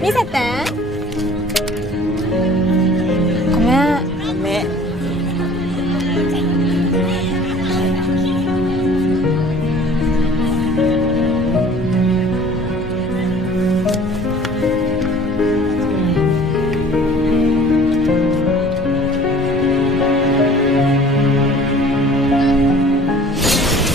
見せて。